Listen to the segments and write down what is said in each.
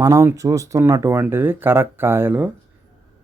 మనం చూస్తున్నటువంటివి కరక్కాయలు.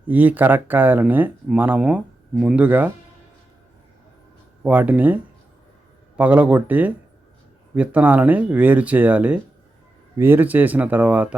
ఈ కరక్కాయలని మనము ముందుగా వాటిని పగలగొట్టి విత్తనాలని వేరు చేయాలి. వేరు చేసిన తర్వాత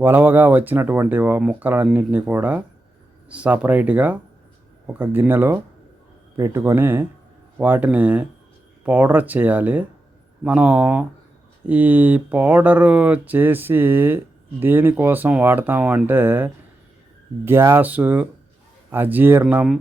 వలవగా వచ్చినటువంటి ముక్కలన్నింటినీ కూడా సపరేట్గా ఒక గిన్నెలో పెట్టుకొని వాటిని పౌడర్ చేయాలి. మనం ఈ పౌడరు చేసి దేనికోసం వాడతాము అంటే గ్యాసు అజీర్ణం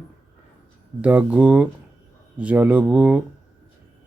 దగ్గు జలుబు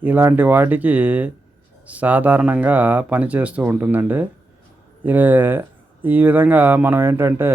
ఇలాంటి వాటికి సాధారణంగా పనిచేస్తూ ఉంటుందండి. ఈ విధంగా మనం ఏంటంటే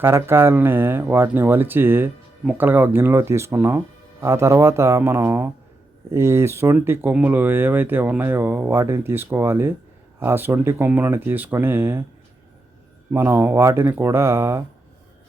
కరక్కాయలని వాటిని వలిచి ముక్కలుగా గిన్నెలో తీసుకున్నాం. ఆ తర్వాత మనం ఈ సొంటి కొమ్ములు ఏవైతే ఉన్నాయో వాటిని తీసుకోవాలి. ఆ సొంటి కొమ్ములను తీసుకొని మనం వాటిని కూడా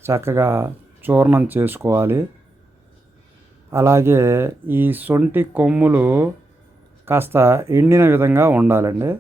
చక్కగా చూర్ణం చేసుకోవాలి. అలాగే ఈ సొంటి కొమ్ములు కాస్త ఎండిన విధంగా ఉండాలండి.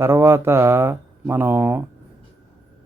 తర్వాత మనం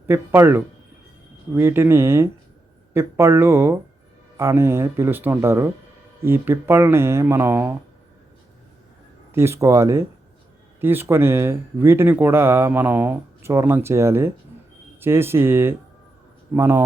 పిప్పళ్ళు వీటిని పిప్పళ్ళు అని పిలుస్తుంటారు. ఈ పిప్పల్ని మనం తీసుకోవాలి. తీసుకొని వీటిని కూడా మనం చూర్ణం చేయాలి. చేసి మనం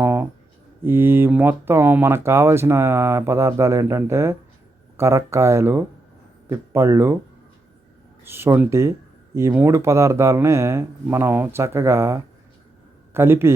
ఈ మొత్తం మనకు కావలసిన పదార్థాలు ఏంటంటే కరక్కాయలు పిప్పళ్ళు సొంటి ఈ మూడు పదార్థాలని మనం చక్కగా కలిపి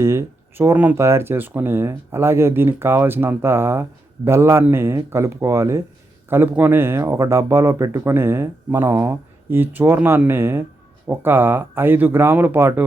చూర్ణం తయారు చేసుకొని అలాగే దీనికి కావలసినంత బెల్లాన్ని కలుపుకోవాలి. కలుపుకొని ఒక డబ్బాలో పెట్టుకొని మనం ఈ చూర్ణాన్ని ఒక ఐదు గ్రాముల పాటు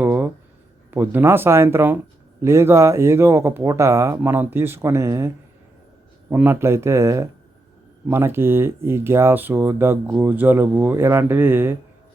పొద్దున సాయంత్రం లేదా ఏదో ఒక పూట మనం తీసుకొని ఉన్నట్లయితే మనకి ఈ గ్యాసు దగ్గు జలుబు ఇలాంటివి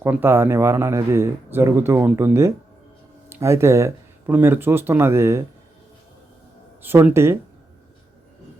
కొంత నివారణ అనేది జరుగుతూ ఉంటుంది. అయితే ఇప్పుడు మీరు చూస్తున్నది శొంఠి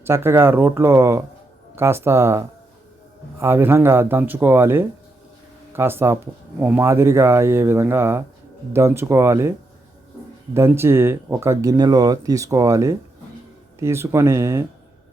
చక్కగా రోట్లో కాస్త ఆ విధంగా దంచుకోవాలి. కాస్త మాదిరిగా అయ్యే విధంగా దంచుకోవాలి. దంచి ఒక గిన్నెలో తీసుకోవాలి. తీసుకొని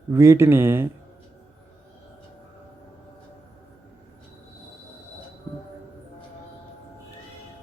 వీటిని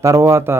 తర్వాత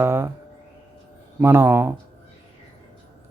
మనం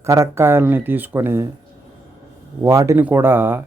కరక్కాయలని తీసుకొని వాటిని కూడా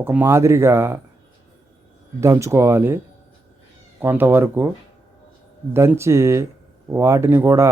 ఒక మాదిరిగా దంచుకోవాలి. కొంతవరకు దంచి వాటిని కూడా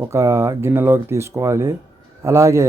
ఒక గిన్నెలోకి తీసుకోవాలి. అలాగే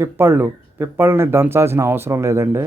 పిప్పళ్ళు పిప్పళ్ళని దంచాల్సిన అవసరం లేదండి.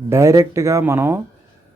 డైరెక్ట్గా మనం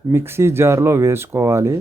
మిక్సీ జార్లో వేసుకోవాలి.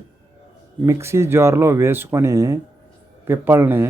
మిక్సీ జార్లో వేసుకొని పిప్పల్ని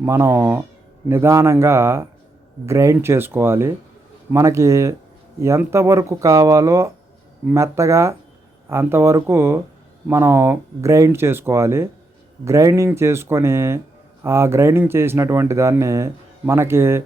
మనం నిదానంగా గ్రైండ్ చేసుకోవాలి. మనకి ఎంతవరకు కావాలో మెత్తగా అంతవరకు మనం గ్రైండ్ చేసుకోవాలి. గ్రైండింగ్ చేసుకొని ఆ గ్రైండింగ్ చేసినటువంటి దాన్ని మనకి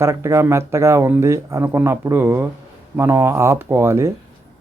కరెక్ట్గా మెత్తగా ఉంది అనుకున్నప్పుడు మనం ఆపుకోవాలి.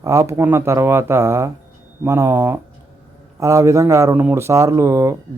ఆపుకున్న తర్వాత మనం ఆ విధంగా రెండు మూడు సార్లు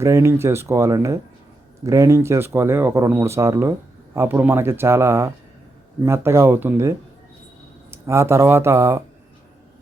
గ్రైండింగ్ చేసుకోవాలండి. గ్రైండింగ్ చేసుకోవాలి ఒక రెండు మూడు సార్లు. అప్పుడు మనకి చాలా మెత్తగా అవుతుంది. ఆ తర్వాత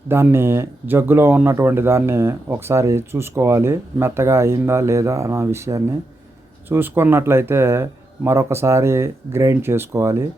దాన్ని జగ్గులో ఉన్నటువంటి దాన్ని ఒకసారి చూసుకోవాలి. మెత్తగా అయిందా లేదా అన్న విషయాన్ని చూసుకున్నట్లయితే మరొకసారి గ్రైండ్ చేసుకోవాలి.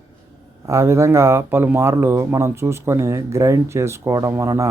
ఆ విధంగా పలుమార్లు మనం చూసుకొని గ్రైండ్ చేసుకోవడం వలన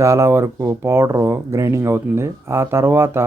చాలా వరకు పౌడరు గ్రైండింగ్ అవుతుంది. ఆ తర్వాత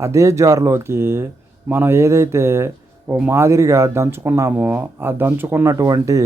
అదే జార్లోకి మనం ఏదైతే ఓ మాదిరిగా దంచుకున్నామో ఆ దంచుకున్నటువంటి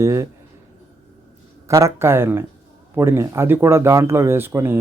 కరక్కాయల్ని పొడిని అది కూడా దాంట్లో వేసుకొని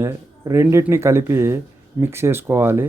రెండింటిని కలిపి మిక్స్ చేసుకోవాలి.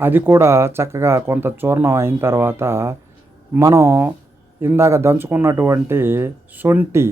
అది కూడా చక్కగా కొంత చూర్ణం అయిన తర్వాత మనం ఇందాక దంచుకున్నటువంటి శొంఠి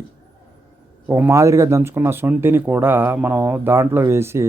ఓ మాదిరిగా దంచుకున్న సొంటిని కూడా మనం దాంట్లో వేసి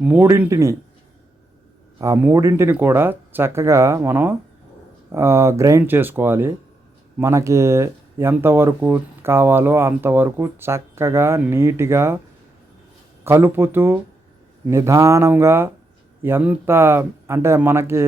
మూడింటిని ఆ మూడింటిని కూడా చక్కగా మనం గ్రైండ్ చేసుకోవాలి. మనకి ఎంతవరకు కావాలో అంతవరకు చక్కగా నీట్గా కలుపుతూ నిదానంగా ఎంత అంటే మనకి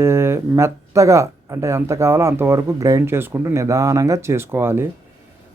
మెత్తగా అంటే ఎంత కావాలో అంతవరకు గ్రైండ్ చేసుకుంటూ నిదానంగా చేసుకోవాలి.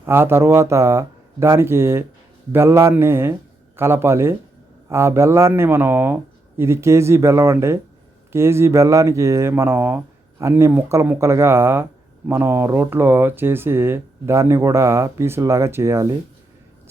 ఆ తర్వాత దానికి బెల్లాన్ని కలపాలి. ఆ బెల్లాన్ని మనం ఇది కేజీ బెల్లం అండి. కేజీ బెల్లానికి మనం అన్ని ముక్కలు ముక్కలుగా మనం రోట్లో చేసి దాన్ని కూడా పీసుల్లాగా చేయాలి.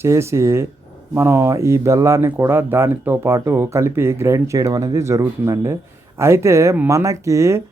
చేసి మనం ఈ బెల్లాన్ని కూడా దానితో పాటు కలిపి గ్రైండ్ చేయడం అనేది జరుగుతుందండి. అయితే మనకి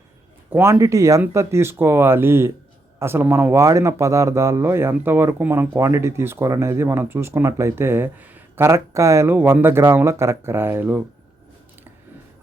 క్వాంటిటీ ఎంత తీసుకోవాలి? అసలు మనం వాడిన పదార్థాల్లో ఎంతవరకు మనం క్వాంటిటీ తీసుకోవాలనేది మనం చూసుకున్నట్లయితే కరక్కాయలు వంద గ్రాముల కరక్కరాయలు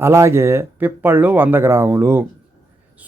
అలాగే పిప్పళ్ళు వంద గ్రాములు.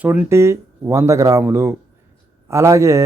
శొంఠి వంద గ్రాములు. అలాగే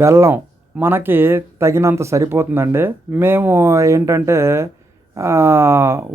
బెల్లం మనకి తగినంత సరిపోతుందండి. మేము ఏంటంటే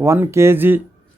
వన్ కేజీ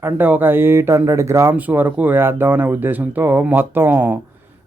అంటే ఒక ఎయిట్ హండ్రెడ్ గ్రామ్స్ వరకు వేద్దామనే ఉద్దేశంతో మొత్తం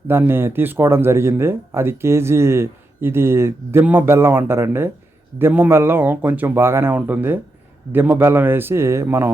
దాన్ని తీసుకోవడం జరిగింది. అది కేజీ ఇది దిమ్మ బెల్లం అంటారండి. దిమ్మ బెల్లం కొంచెం బాగానే ఉంటుంది. దిమ్మ బెల్లం వేసి మనం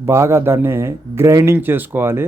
బాగా దాన్ని గ్రైండింగ్ చేసుకోవాలి.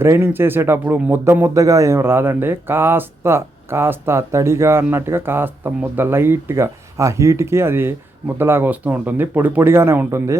గ్రైండింగ్ చేసేటప్పుడు ముద్ద ముద్దగా ఏం రాదండి. కాస్త కాస్త తడిగా అన్నట్టుగా కాస్త ముద్ద లైట్గా ఆ హీట్కి అది ముద్దలాగా వస్తూ ఉంటుంది. పొడి పొడిగానే ఉంటుంది.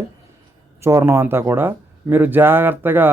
చూర్ణం అంతా కూడా. మీరు జాగ్రత్తగా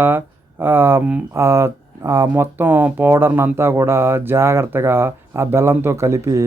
మొత్తం పౌడర్ని అంతా కూడా జాగ్రత్తగా ఆ బెల్లంతో కలిపి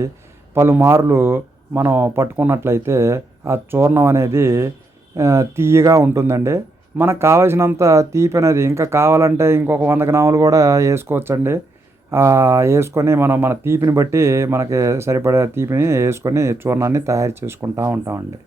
పలుమార్లు మనం పట్టుకున్నట్లయితే ఆ చూర్ణం అనేది తీయగా ఉంటుందండి. మనకు కావలసినంత తీపి అనేది ఇంకా కావాలంటే ఇంకొక వంద గ్రాములు కూడా వేసుకోవచ్చండి. వేసుకొని మనం మన తీపిని బట్టి మనకి సరిపడే తీపిని వేసుకొని చూర్ణాన్ని తయారు చేసుకుంటూ ఉంటామండి.